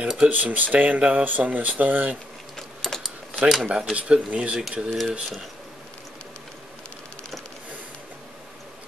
Gonna put some standoffs on this thing. Thinking about just putting music to this. Uh,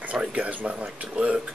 I thought you guys might like to look,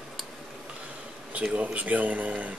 see what was going on.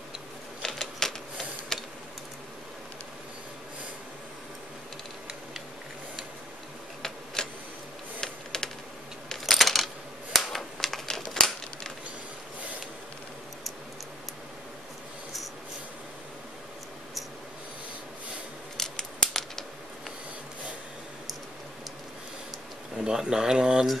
About nylon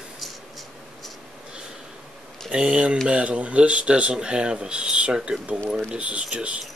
and metal. This doesn't have a circuit board. This is just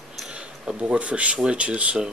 a board for switches, so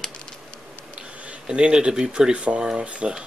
it needed to be pretty far off the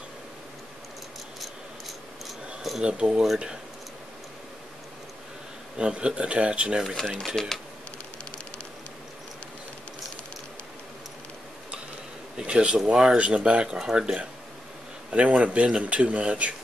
the board. And I'm attaching everything too. Because the wires in the back are hard to I didn't want to bend them too much.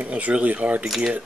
It was really hard to get.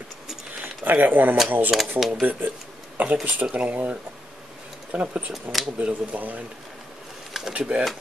I got one of my holes off a little bit, but I think it's still going to work. Kind of puts it in a little bit of a bind. Not too bad.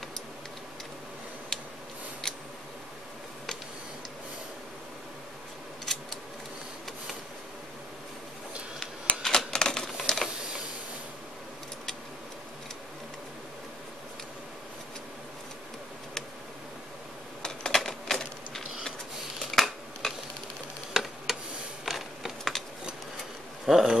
Uh-oh.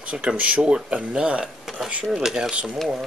Looks like I'm short a nut. I surely have some more.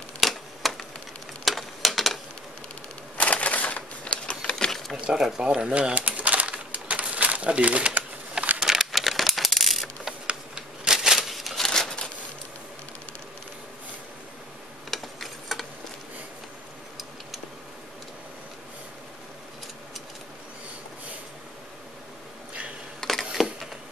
I thought I bought enough. I did.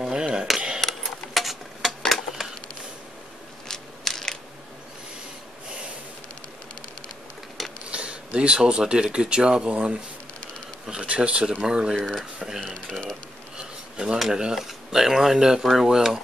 Alright. These holes I did a good job on I tested them earlier and uh, they lined it up. They lined up very well.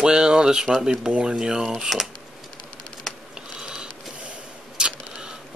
Well, this might be boring y'all, so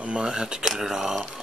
I might have to cut it off.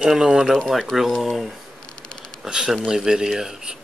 I know I don't like real long assembly videos.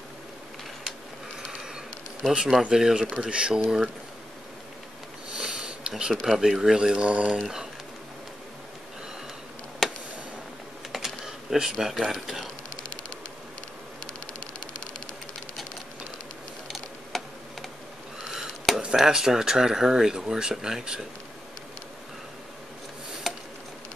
Most of my videos are pretty short. This would probably be really long. Just about got it though. The faster I try to hurry, the worse it makes it.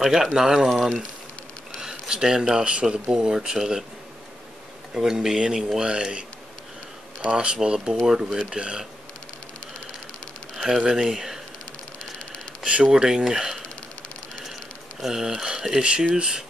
I got nylon standoffs for the board so that there wouldn't be any way possible the board would uh, have any shorting uh, issues.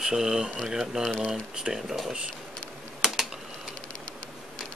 So I got nylon standoffs.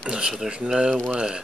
So there's no way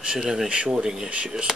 I should have any shorting issues.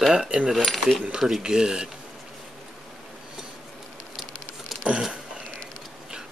That ended up fitting pretty good.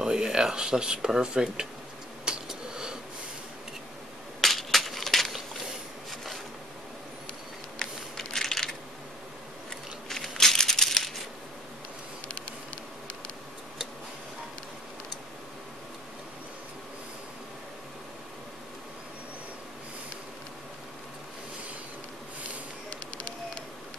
Oh yeah, that's perfect.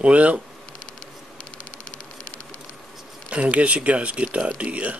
Well, I guess you guys get the idea.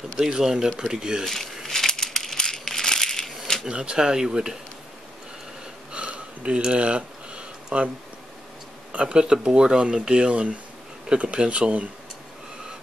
But these lined up pretty good. And that's how you would do that. I I put the board on the deal and took a pencil and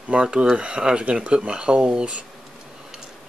marked where I was going to put my holes.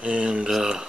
And uh,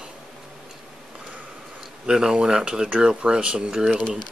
then I went out to the drill press and drilled them.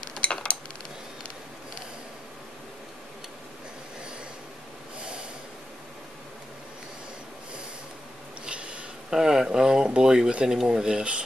Alright, well, I won't bore you with any more of this.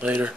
Later.